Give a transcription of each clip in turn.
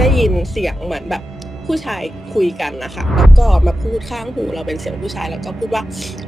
ได้ยินเสียงเหมือนแบบผู้ชายคุยกันนะคะแล้วก็มาพูดข้างหูเราเป็นเสียงผู้ชายแล้วก็พูดว่า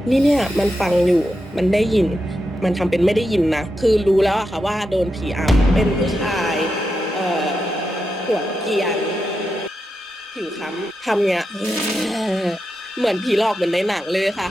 นี่เนี่ยมันฟังอยู่มันได้ยิน มันทำเป็นไม่ได้ยินนะ คือรู้แล้วอะค่ะว่าโดนผีอำเป็นผู้ชายเอ่อหัวเกียนผิวค้ำทำเงี้ยเหมือนผีหลอกเหมือนในหนังเลยค่ะ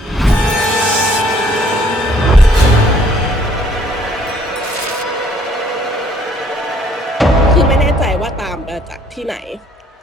จากที่ไหน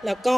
แล้วก็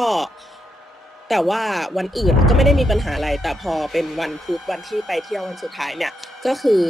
แต่ว่าวันอื่นก็ไม่ได้มีปัญหาอะไร แต่พอเป็นวันพุธวันที่ไปเที่ยววันสุดท้ายเนี่ยก็คือ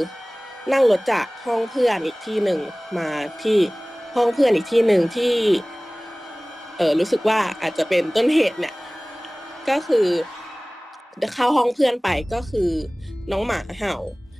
นั่งรถจากห้องเพื่อนอีกที่หนึ่งมาที่ห้องเพื่อนอีกที่หนึ่งที่ เออรู้สึกว่าอาจจะเป็นต้นเหตุเนี่ย ก็คือเข้าห้องเพื่อนไปก็คือน้องหมาเห่า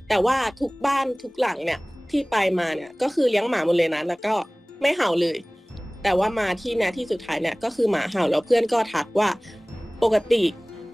แต่ว่าทุกบ้านทุกหลังเนี่ยที่ไปมาเนี่ย ก็คือเลี้ยงหมาหมดเลยนะแล้วก็ไม่เห่าเลย แต่ว่ามาที่เนี่ยที่สุดท้ายเนี่ยก็คือหมาเห่าแล้วเพื่อนก็ทักว่าปกติ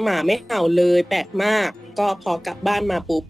หมาไม่เห่าเลยแปลกมาก ก็พอกลับบ้านมาปุ๊บ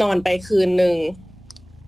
นอนไปคืนหนึ่ง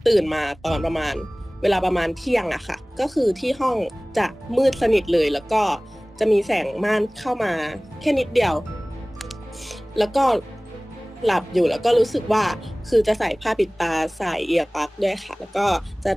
ตื่นมาตอนประมาณ เวลาประมาณเที่ยงอะค่ะ ก็คือที่ห้องจะมืดสนิทเลย แล้วก็จะมีแสงม่านเข้ามาแค่นิดเดียว แล้วก็หลับอยู่แล้วก็รู้สึกว่าคือจะใส่ผ้าปิดตาใส่เอียร์ปลั๊กด้วยค่ะ แล้วก็จะ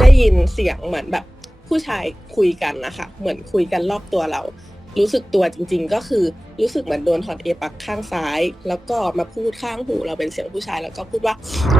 ได้ยินเสียงเหมือนแบบ ผู้ชายคุยกันนะคะเหมือนคุยกันรอบตัวเรา รู้สึกตัวจริง ๆ ก็คือรู้สึกเหมือนโดนถอดเอปักข้างซ้าย แล้วก็มาพูดข้างหูเราเป็นเสียงผู้ชายแล้วก็พูดว่า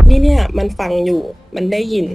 นี่เนี่ยมันฟังอยู่มันได้ยิน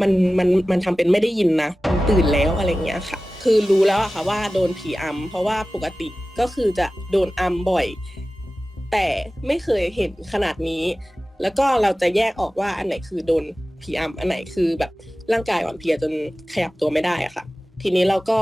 มันมันมันทำเป็นไม่ได้ยินนะมันตื่นแล้วอะไรเงี้ยค่ะ คือรู้แล้วอะค่ะว่าโดนผีอำเพราะว่าปกติก็คือจะโดนอำบ่อย แต่ไม่เคยเห็นขนาดนี้ แล้วก็เราจะแยกออกว่าอันไหนคือโดน ผีอำอันไหนคือแบบร่างกายอ่อนเพลียจนขยับตัวไม่ได้อะค่ะ ทีนี้เราก็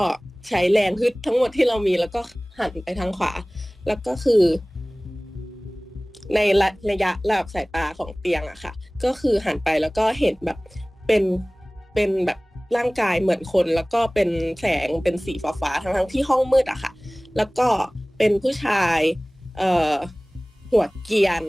ใช้แรงฮึดทั้งหมดที่เรามีแล้วก็หันไปทางขวา แล้วก็คือ ในระระยะระดับสายตาของเตียงอะค่ะ ก็คือหันไปแล้วก็เห็นแบบเป็นเป็นแบบร่างกายเหมือนคน แล้วก็เป็นแสงเป็นสีฟ้าๆทั้งทั้งๆที่ห้องมืดอะค่ะ แล้วก็เป็นผู้ชาย เอ่อหัวเกียน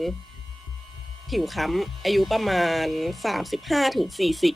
ผิวค้ำอายุประมาณสามสิบห้าถึงสี่สิบ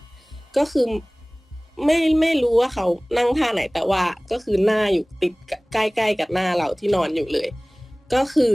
ก็คือไม่ไม่รู้ว่าเขานั่งท่าไหนแต่ว่าก็คือหน้าอยู่ติดใกล้ๆกับหน้าเราที่นอนอยู่เลย ก็คือ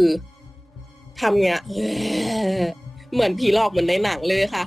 ทำเงี้ยเหมือนผีหลอกเหมือนในหนังเลยค่ะ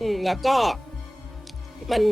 อืมแล้วก็มัน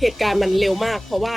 เหตุการณ์มันเร็วมาก เพราะว่า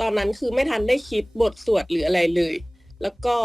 ตอนนั้นคือไม่ทันได้คิดบทสวดหรืออะไรเลย แล้วก็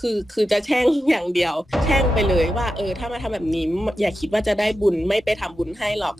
คือคือจะแช่งอย่างเดียว แช่งไปเลยว่า เออ ถ้ามาทำแบบนี้อย่าคิดว่าจะได้บุญไม่ไปทำบุญให้หรอก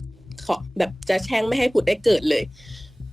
ขอแบบจะแช่งไม่ให้ผุดได้เกิดเลย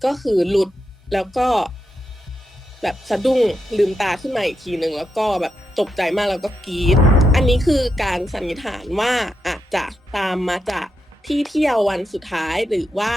ก็คือหลุดแล้วก็ แบบสะดุ้งลืมตาขึ้นมาอีกทีหนึ่งแล้วก็แบบตกใจมากแล้วก็กรี๊ดอันนี้คือการสันนิษฐานว่าอาจจะตามมาจากที่เที่ยววันสุดท้ายหรือว่า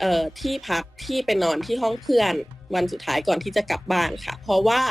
เอ่อที่พักที่ไปนอนที่ห้องเพื่อนวันสุดท้ายก่อนที่จะกลับบ้านค่ะ เพราะว่า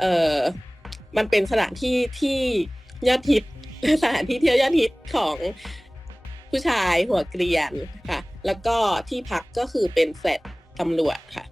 เอ่อ มันเป็นสถานที่ที่ยอดฮิตสถานที่เที่ยวยอดฮิตของผู้ชายหัวเกรียนค่ะ แล้วก็ที่พักก็คือเป็นแฟลตตำรวจค่ะ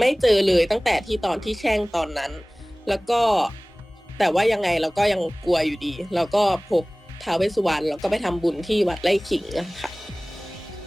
ไม่เจอเลยตั้งแต่ที่ตอนที่แช่งตอนนั้น แล้วก็แต่ว่ายังไงเราก็ยังกลัวอยู่ดี เราก็พบท้าวเวสสุวรรณแล้วก็ไปทำบุญที่วัดไร่ขิงนะคะ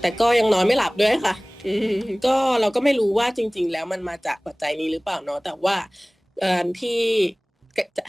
แต่ก็ยังนอนไม่หลับด้วยค่ะก็เราก็ไม่รู้ว่าจริง ๆ แล้วมันมาจากปัจจัยนี้หรือเปล่าเนาะแต่ว่าที่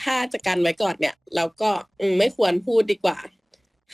ถ้าจะกันไว้ก่อนเนี่ย เราก็ไม่ควรพูดดีกว่า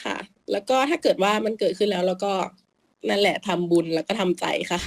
ค่ะ แล้วก็ถ้าเกิดว่ามันเกิดขึ้นแล้วเราก็นั่นแหละทำบุญแล้วก็ทำใจค่ะ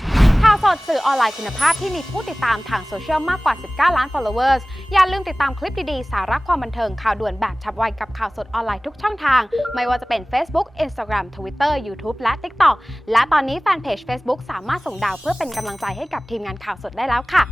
ข่าวสดสื่อออนไลน์คุณภาพที่มีผู้ติดตามทางโซเชียลมากกว่า 19 ล้าน followers อย่าลืมติดตามคลิปดีๆ สาระความบันเทิงข่าวด่วนแบบฉับไวกับข่าวสดออนไลน์ทุกช่องทาง ไม่ว่าจะเป็น Facebook Instagram Twitter YouTube และ TikTok และตอนนี้แฟนเพจ Facebook สามารถส่งดาวเพื่อเป็นกำลังใจให้กับทีมงานข่าวสดได้แล้วค่ะ